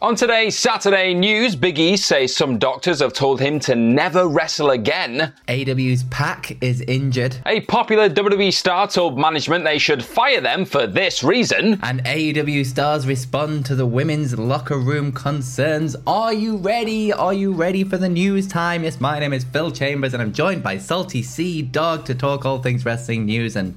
On today's Saturday news, Big E says some doctors have told him to never wrestle again. AEW's Pac is injured. A popular WWE star told management they should fire them for this reason. And AEW stars respond to the women's locker room concerns. Are you ready? Are you ready for the news time? Yes, my name is Phil Chambers and I'm joined by Salty Sea Dog to talk all things wrestling news and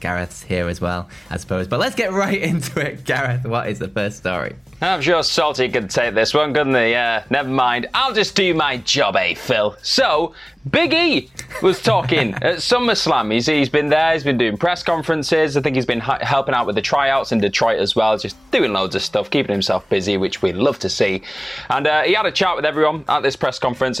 Gareth's here as well, I suppose. But let's get right into it. Gareth, what is the first story? I'm sure Salty could take this one, couldn't he? Yeah, never mind. I'll just do my job, eh, Phil? So, Big E was talking at SummerSlam. He's, he's been there, he's been doing press conferences. I think he's been helping out with the tryouts in Detroit as well, just doing loads of stuff, keeping himself busy, which we love to see. And uh, he had a chat with everyone at this press conference,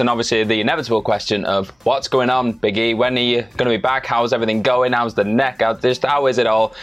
and obviously the inevitable question of what's going on, Big E? When are you going to be back? How's everything going? How's the neck? How, just how is it all?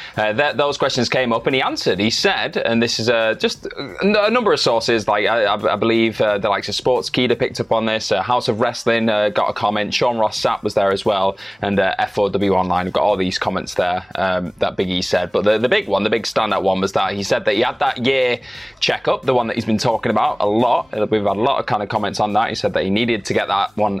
Uh, that, those questions came up, and he answered. He said, and this is uh, just a number of sources, like I, I believe uh, the likes of Sportskeeda picked up on this. Uh, House of Wrestling uh, got a comment. Sean Ross Sapp was there as well, and uh, F4W Online got all these comments there um, that Big E said. But the, the big one, the big standout one, was that he said that he had that year checkup, the one that he's been talking about a lot. We've had a lot of kind of comments on that. He said that he needed to get that one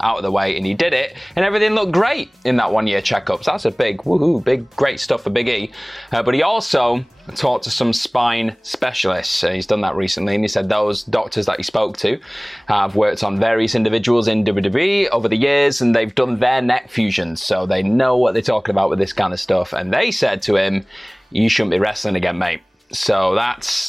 out of the way, and he did it, and everything looked great in that one year checkup. So that's a big woohoo, big great stuff for Big E. Uh, but he also talked to some spine specialists. Uh, he's done that recently, and he said those doctors that he spoke to have worked on various individuals in WWE over the years, and they've done their neck fusions, so they know what they're talking about with this kind of stuff. And they said to him, "You shouldn't be wrestling again, mate." So that's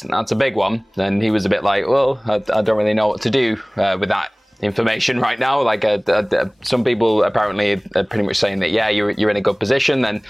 that's a big one. And he was a bit like, "Well, I, I don't really know what to do uh, with that." information right now. Like uh, uh, some people apparently are pretty much saying that yeah, you're you're in a good position. Then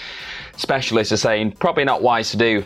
specialists are saying probably not wise to do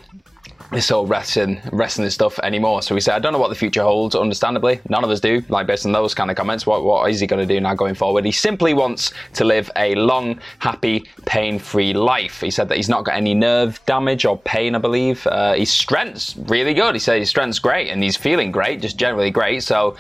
this whole wrestling wrestling stuff anymore. So we said, I don't know what the future holds, understandably. None of us do, like based on those kind of comments. What, what is he going to do now going forward? He simply wants to live a long, happy, pain free life. He said that he's not got any nerve damage or pain, I believe. Uh, his strength's really good. He said his strength's great and he's feeling great, just generally great. So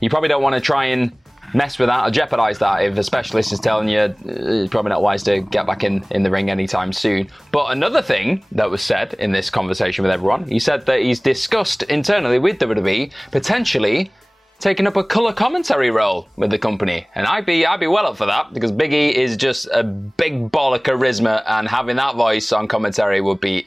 you probably don't want to try and mess with that or jeopardize that if a specialist is telling you uh, it's probably not wise to get back in, in the ring anytime soon. But another thing that was said in this conversation with everyone, he said that he's discussed internally with WWE potentially taking up a color commentary role with the company, and I'd be I'd be well up for that because Big E is just a big ball of charisma, and having that voice on commentary would be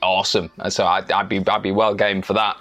awesome. And So I'd, I'd be I'd be well game for that.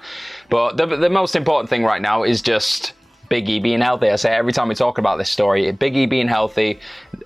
But the, the most important thing right now is just Big E being healthy. I say every time we talk about this story, Big E being healthy,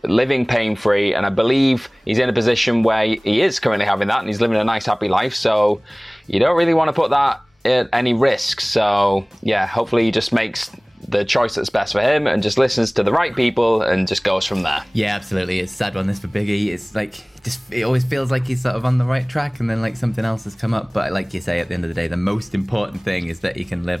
living pain free, and I believe he's in a position where he is currently having that and he's living a nice, happy life. So you don't really want to put that at any risk. So yeah, hopefully he just makes the choice that's best for him and just listens to the right people and just goes from there. Yeah, absolutely. It's sad one this for Biggie. It's like just it always feels like he's sort of on the right track and then like something else has come up. But like you say, at the end of the day, the most important thing is that he can live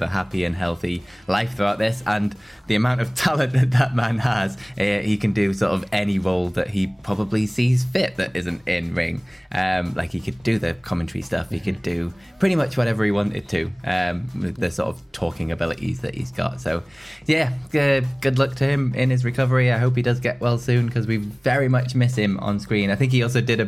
a happy and healthy life throughout this. And the amount of talent that that man has, uh, he can do sort of any role that he probably sees fit that isn't in ring. Um, like he could do the commentary stuff. He could do pretty much whatever he wanted to um, with the sort of talking abilities that he's got. So yeah, good, good luck to him in his recovery. I hope he does get well soon because we very much miss him on screen. I think he also did a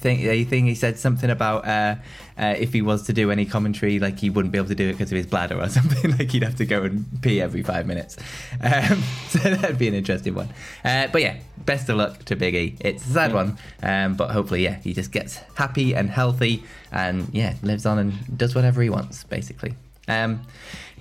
thing. A thing he said something about uh, uh, if he was to do any commentary, like he wouldn't be able to do it because of his bladder or something. like he'd have to go and pee every five minutes. Um, so that'd be an interesting one. Uh, but yeah, best of luck to Biggie. It's a sad one, um, but hopefully, yeah, he just gets happy and healthy, and yeah, lives on and does whatever he wants, basically. Um,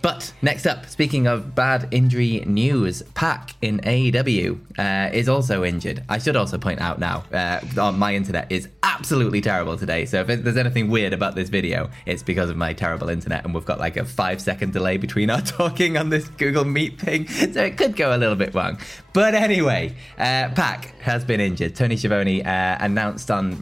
But next up, speaking of bad injury news, Pac in AEW uh, is also injured. I should also point out now, uh, my internet is absolutely terrible today. So if there's anything weird about this video, it's because of my terrible internet, and we've got like a five second delay between our talking on this Google Meet thing, so it could go a little bit wrong. But anyway, uh, Pac has been injured. Tony Schiavone uh, announced on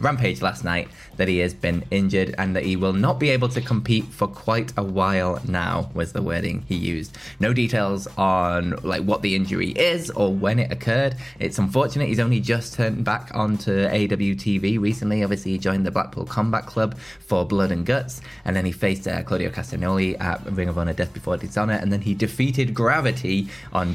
Rampage last night that he has been injured and that he will not be able to compete for quite a while now. Was the wording he used? No details on like what the injury is or when it occurred. It's unfortunate. He's only just turned back onto AEW TV recently. Obviously, he joined the Blackpool Combat Club for Blood and Guts, and then he faced uh, Claudio Castagnoli at Ring of Honor Death Before Dishonor, and then he defeated Gravity on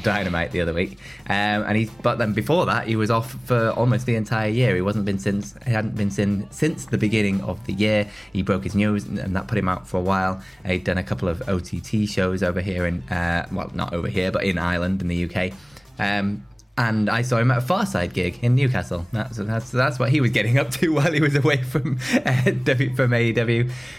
Dynamite the other week. Um, and he's but then before that, he was off for almost the entire year. He wasn't been since he hadn't been seen since the beginning of the year. He broke his nose, and that put him out for a while. He'd done a couple of OTT shows over here in uh, well, not over here, but in Ireland in the UK. Um, and I saw him at a Farside gig in Newcastle. That's that's that's what he was getting up to while he was away from uh, from AEW.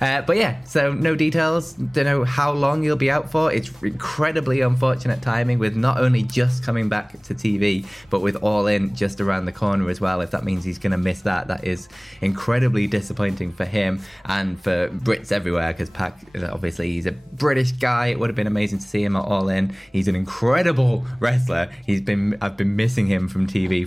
Uh, but yeah, so no details. Don't know how long he'll be out for. It's incredibly unfortunate timing with not only just coming back to TV, but with All In just around the corner as well. If that means he's going to miss that, that is incredibly disappointing for him and for Brits everywhere. Because Pac, obviously, he's a British guy. It would have been amazing to see him at All In. He's an incredible wrestler. He's been I've been been missing him from TV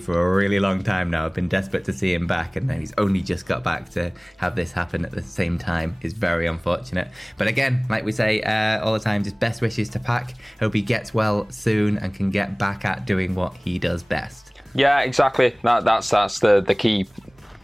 for a really long time now. I've been desperate to see him back, and then he's only just got back to have this happen at the same time. is very unfortunate. But again, like we say uh, all the time, just best wishes to Pac. Hope he gets well soon and can get back at doing what he does best. Yeah, exactly. That, that's that's the the key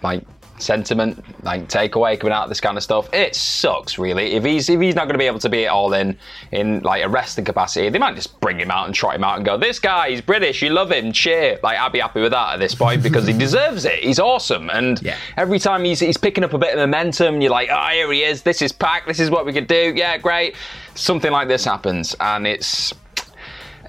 like sentiment, like takeaway coming out of this kind of stuff. It sucks, really. If he's if he's not going to be able to be it all in in like a wrestling capacity, they might just bring him out and trot him out and go, "This guy, he's British, you love him, cheer." Like I'd be happy with that at this point because he deserves it. He's awesome, and yeah. every time he's he's picking up a bit of momentum, you're like, "Oh, here he is. This is Pac. This is what we could do. Yeah, great." Something like this happens, and it's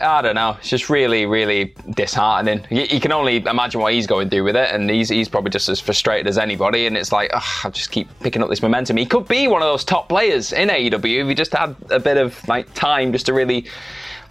I don't know. It's just really, really disheartening. You, you, can only imagine what he's going through with it, and he's, he's probably just as frustrated as anybody. And it's like, ugh, I just keep picking up this momentum. He could be one of those top players in AEW if he just had a bit of like time just to really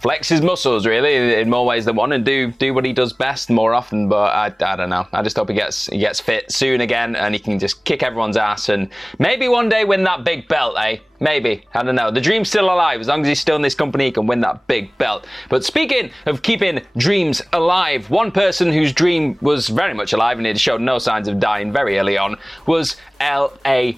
flex his muscles really in more ways than one and do do what he does best more often. But I, I don't know. I just hope he gets he gets fit soon again and he can just kick everyone's ass and maybe one day win that big belt, eh? Maybe. I don't know. The dream's still alive. As long as he's still in this company, he can win that big belt. But speaking of keeping dreams alive, one person whose dream was very much alive and it showed no signs of dying very early on was L.A.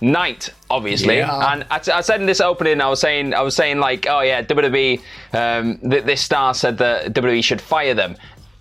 Knight, obviously. Yeah. And I, t- I said in this opening, I was saying, I was saying like, oh yeah, WWE, um, th- this star said that WWE should fire them.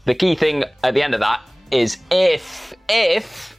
The key thing at the end of that is if, if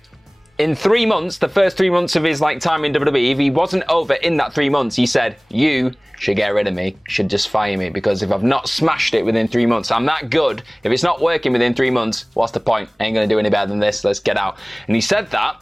in three months, the first three months of his like time in WWE, if he wasn't over in that three months, he said, "You should get rid of me, should just fire me because if I've not smashed it within three months, I'm that good. If it's not working within three months, what's the point? I ain't gonna do any better than this. Let's get out." And he said that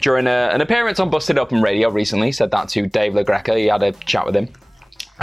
during a, an appearance on Busted Open Radio recently. Said that to Dave LaGreca. He had a chat with him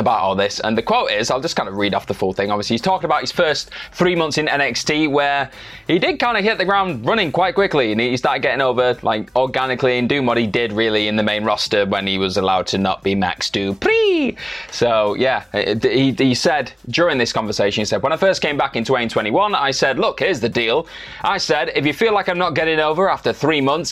about all this. And the quote is, I'll just kind of read off the full thing. Obviously, he's talking about his first three months in NXT where he did kind of hit the ground running quite quickly and he started getting over like organically and doing what he did really in the main roster when he was allowed to not be Max Dupri. So yeah, he, he said during this conversation, he said, when I first came back in 2021, I said, look, here's the deal. I said, if you feel like I'm not getting over after three months,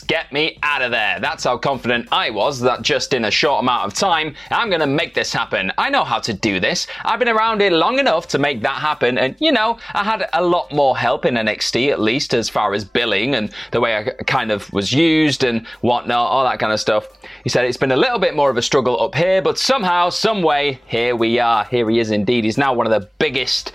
get me out of there. That's how confident I was that just in a short amount of time, I'm going to make this happen. I know how to do this. I've been around here long enough to make that happen. And, you know, I had a lot more help in NXT, at least as far as billing and the way I kind of was used and whatnot, all that kind of stuff. He said it's been a little bit more of a struggle up here, but somehow, some way, here we are. Here he is indeed. He's now one of the biggest,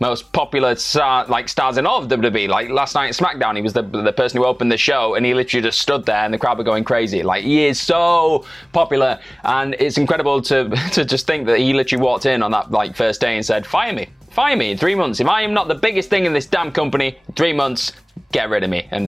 most popular star, like stars in all of WWE. Like last night at SmackDown, he was the, the person who opened the show and he literally just stood there and the crowd were going crazy. Like he is so popular and it's incredible to, to just think that he literally walked in on that like first day and said, "Fire me, fire me in three months. If I am not the biggest thing in this damn company, three months, get rid of me." And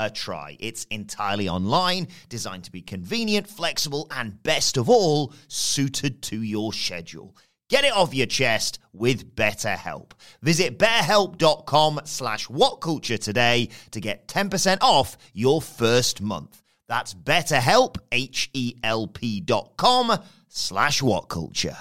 a try. It's entirely online, designed to be convenient, flexible, and best of all, suited to your schedule. Get it off your chest with BetterHelp. Visit betterhelp.com slash whatculture today to get 10% off your first month. That's betterhelp, H-E-L-P dot com slash whatculture.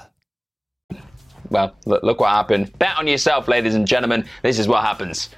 Well, look, look what happened. Bet on yourself, ladies and gentlemen. This is what happens.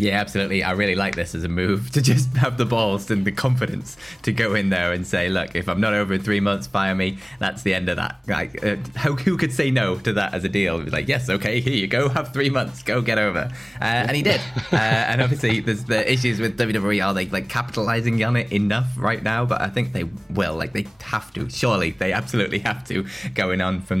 Yeah, absolutely. I really like this as a move to just have the balls and the confidence to go in there and say, look, if I'm not over in three months, fire me. That's the end of that. Like, uh, how, who could say no to that as a deal? Like, yes, okay, here you go, have three months, go get over. Uh, and he did. Uh, and obviously, there's the issues with WWE. Are they like capitalizing on it enough right now? But I think they will. Like, they have to. Surely, they absolutely have to going on from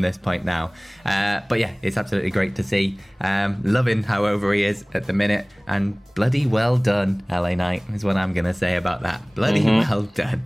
this point now. Uh, but yeah, it's absolutely great to see. Um, loving how over he is at the minute. And bloody well done, LA Knight, is what I'm going to say about that. Bloody mm-hmm. well done.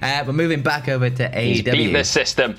Uh, but moving back over to He's Beat the system.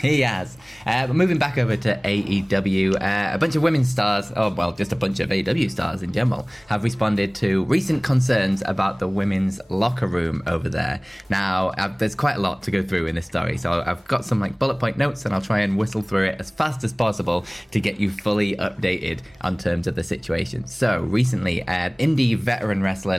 He has. Uh, moving back over to AEW, uh, a bunch of women's stars, oh well, just a bunch of AEW stars in general, have responded to recent concerns about the women's locker room over there. Now, uh, there's quite a lot to go through in this story, so I've got some like bullet point notes, and I'll try and whistle through it as fast as possible to get you fully updated on terms of the situation. So, recently, indie veteran wrestler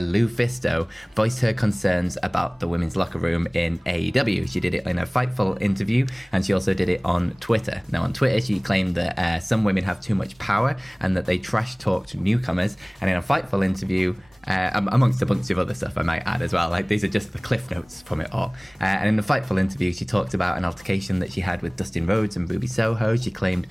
LuFisto voiced her concerns about the women's locker room in AEW. She did it in a Fightful interview, and she also also did it on Twitter. Now, on Twitter, she claimed that uh, some women have too much power and that they trash talk newcomers. And in a Fightful interview, uh, amongst a bunch of other stuff I might add as well. Like these are just the cliff notes from it all. Uh, and in the Fightful interview, she talked about an altercation that she had with Dustin Rhodes and Ruby Soho. She claimed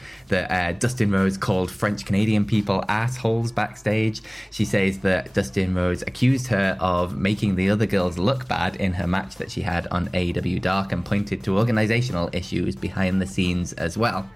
that uh, Dustin Rhodes called French Canadian people assholes backstage. She says that Dustin Rhodes accused her of making the other girls look bad in her match that she had on AEW Dark and pointed to organizational issues behind the scenes as well.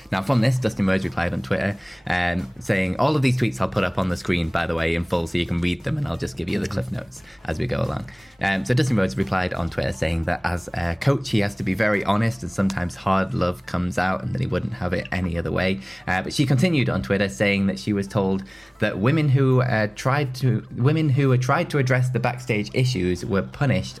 Now, from this, Dustin Rhodes replied on Twitter um, saying, All of these tweets I'll put up on the screen, by the way, in full so you can read them, and I'll just give you the cliff notes as we go along. Um, so, Dustin Rhodes replied on Twitter saying that as a coach, he has to be very honest, and sometimes hard love comes out, and that he wouldn't have it any other way. Uh, but she continued on Twitter saying that she was told that women who uh, tried to women who tried to address the backstage issues were punished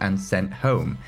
and sent home.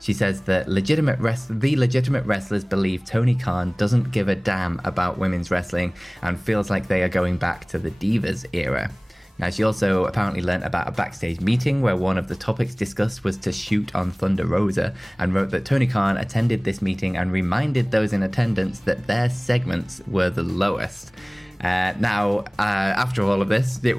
She says that legitimate the legitimate wrestlers believe Tony Khan doesn't give a damn about women's wrestling and feels like they are going back to the Divas era. Now, she also apparently learnt about a backstage meeting where one of the topics discussed was to shoot on Thunder Rosa and wrote that Tony Khan attended this meeting and reminded those in attendance that their segments were the lowest. Uh, now, uh, after all of this, it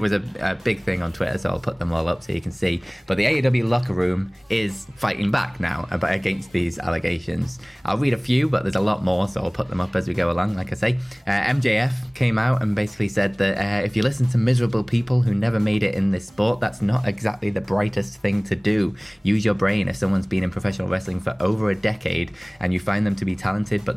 was a, a, big thing on Twitter, so I'll put them all up so you can see. But the AEW locker room is fighting back now against these allegations. I'll read a few, but there's a lot more, so I'll put them up as we go along, like I say. Uh, MJF came out and basically said that uh, if you listen to miserable people who never made it in this sport, that's not exactly the brightest thing to do. Use your brain. If someone's been in professional wrestling for over a decade and you find them to be talented, but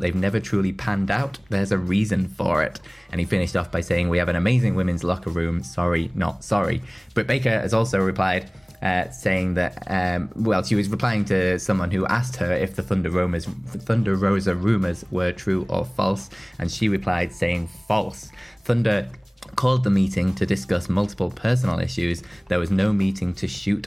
they've never truly panned out, there's a reason for it. And he finished off by saying, We have an amazing women's locker room. Sorry, not sorry. Britt Baker has also replied, uh, saying that, um, well, she was replying to someone who asked her if the Thunder, Thunder Rosa rumors were true or false, and she replied saying false. Thunder called the meeting to discuss multiple personal issues. There was no meeting to shoot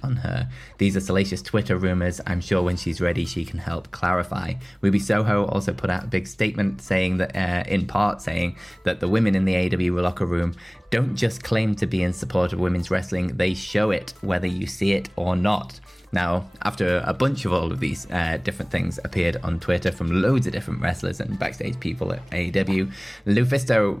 on her. These are salacious Twitter rumors. I'm sure when she's ready, she can help clarify. Ruby Soho also put out a big statement saying that, uh, in part, saying that the women in the AEW locker room don't just claim to be in support of women's wrestling, they show it, whether you see it or not. Now, after a bunch of all of these uh, different things appeared on Twitter from loads of different wrestlers and backstage people at AEW, Lufisto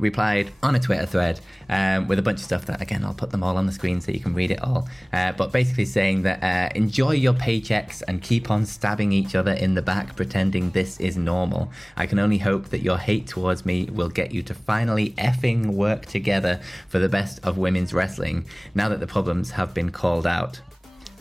replied on a Twitter thread um, with a bunch of stuff that, again, I'll put them all on the screen so you can read it all. Uh, but basically saying that uh, enjoy your paychecks and keep on stabbing each other in the back, pretending this is normal. I can only hope that your hate towards me will get you to finally effing work together for the best of women's wrestling now that the problems have been called out.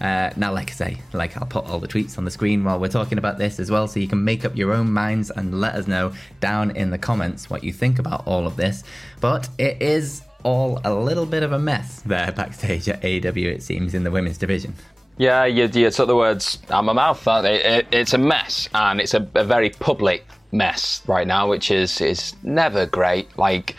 Uh, now, like I say, like I'll put all the tweets on the screen while we're talking about this as well, so you can make up your own minds and let us know down in the comments what you think about all of this. But it is all a little bit of a mess there backstage at AEW, it seems, in the women's division. Yeah, you, you took the words out of my mouth. It, it, it's a mess, and it's a, a very public mess right now, which is is never great. Like,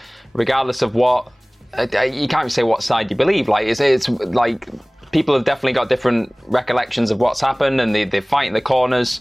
regardless of what uh, you can't say what side you believe. Like, it's, it's like people have definitely got different recollections of what's happened and they, they fight in the corners.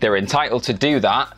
They're entitled to do that.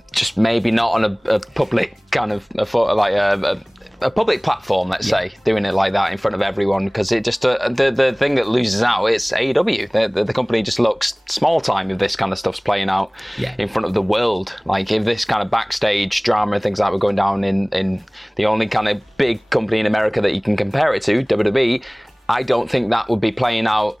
Just maybe not on a, a public kind of a, like a, a, a, public platform, let's yeah. say, doing it like that in front of everyone because it just uh, the the thing that loses out it's AEW. The, the, the, company just looks small time if this kind of stuff's playing out yeah. in front of the world. Like if this kind of backstage drama and things like that were going down in in the only kind of big company in America that you can compare it to, WWE, I don't think that would be playing out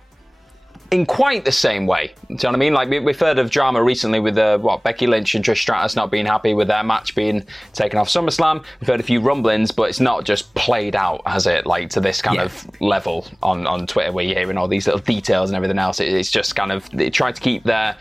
in quite the same way. Do you know what I mean? Like we've heard of drama recently with uh, what Becky Lynch and Trish Stratus not being happy with their match being taken off SummerSlam. We've heard a few rumblings, but it's not just played out, has it? Like to this kind yeah. of level on on Twitter where you're hearing all these little details and everything else. It, it's just kind of they try to keep their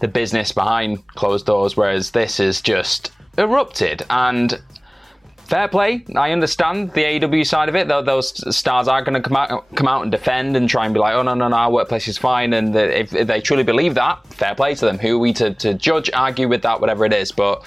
the business behind closed doors, whereas this is just erupted and fair play. I understand the AEW side of it. Those stars are going to come out, come out and defend and try and be like, oh no, no, no, our workplace is fine. And if, they truly believe that, fair play to them. Who are we to, to judge, argue with that, whatever it is? But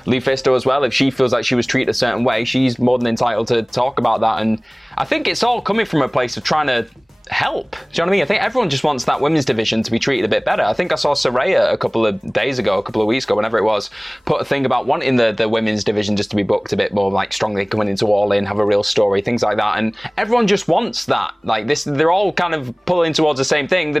Lufisto as well, if she feels like she was treated a certain way, she's more than entitled to talk about that. And I think it's all coming from a place of trying to help. Do you know what I mean? I think everyone just wants that women's division to be treated a bit better. I think I saw Saraya a couple of days ago, a couple of weeks ago, whenever it was, put a thing about wanting the, the women's division just to be booked a bit more like strongly coming into All In, have a real story, things like that. And everyone just wants that. Like this, they're all kind of pulling towards the same thing. They're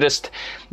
just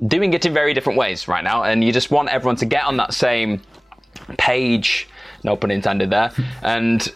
doing it in very different ways right now. And you just want everyone to get on that same page, no pun intended there, and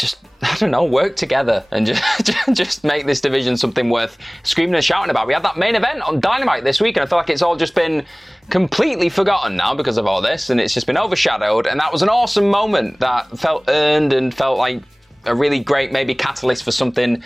just I don't know, work together and just just make this division something worth screaming and shouting about. We had that main event on Dynamite this week, and I feel like it's all just been completely forgotten now because of all this, and it's just been overshadowed. And that was an awesome moment that felt earned and felt like a really great maybe catalyst for something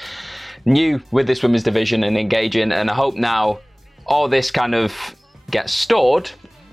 new with this women's division and engaging. And I hope now all this kind of gets stored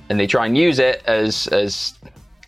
and they try and use it as as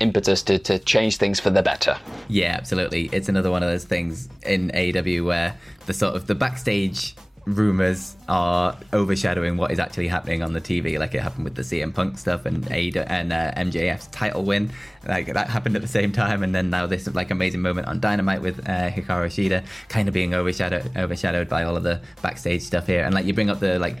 impetus to, to change things for the better. Yeah, absolutely. It's another one of those things in AEW where the sort of the backstage rumors are overshadowing what is actually happening on the TV, like it happened with the CM Punk stuff and Ada and uh, MJF's title win. Like that happened at the same time, and then now this like amazing moment on Dynamite with uh, Hikaru Shida kind of being overshadowed overshadowed by all of the backstage stuff here. And like you bring up the like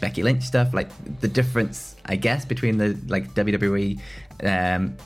Becky Lynch stuff, like the difference I guess between the like WWE um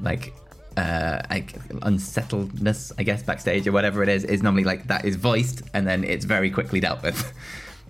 like uh, like unsettledness, I guess, backstage or whatever it is, is normally like that is voiced and then it's very quickly dealt with.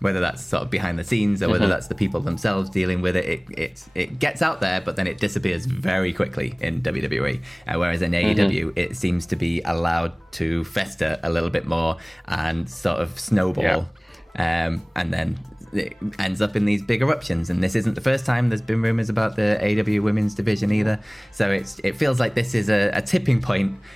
whether that's sort of behind the scenes or whether mm-hmm. that's the people themselves dealing with it. It it it gets out there, but then it disappears very quickly in WWE. Uh, whereas in AEW, mm-hmm. it seems to be allowed to fester a little bit more and sort of snowball. Yeah. Um, and then it ends up in these big eruptions. And this isn't the first time there's been rumors about the AEW women's division either. So it's it feels like this is a, a tipping point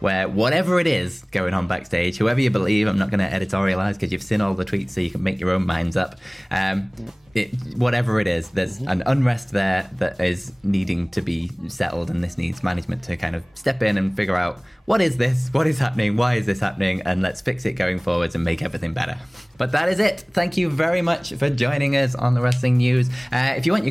where whatever it is going on backstage, whoever you believe, I'm not going to editorialize because you've seen all the tweets, so you can make your own minds up. Um, it, whatever it is, there's mm-hmm. an unrest there that is needing to be settled, and this needs management to kind of step in and figure out what is this, what is happening, why is this happening, and let's fix it going forwards and make everything better. But that is it. Thank you very much for joining us on the wrestling news. Uh, if you want, you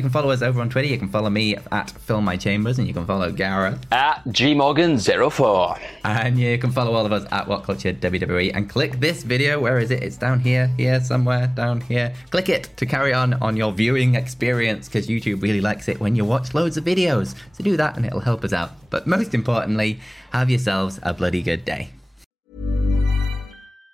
can follow us over on Twitter. You can follow me at Phil My Chambers, and you can follow Gareth at gmorgan04. And you can follow all of us at What Culture WWE, and click this video. Where is it? It's down here, here, somewhere, down here. Click it to carry on on your viewing experience because YouTube really likes it when you watch loads of videos. So do that and it'll help us out. But most importantly, have yourselves a bloody good day.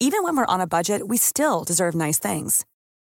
Even when we're on a budget, we still deserve nice things.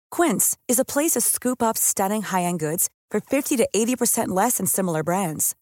Quince is a place to scoop up stunning high end goods for 50 to 80% less than similar brands.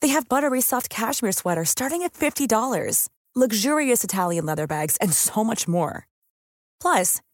They have buttery soft cashmere sweaters starting at $50, luxurious Italian leather bags, and so much more. Plus,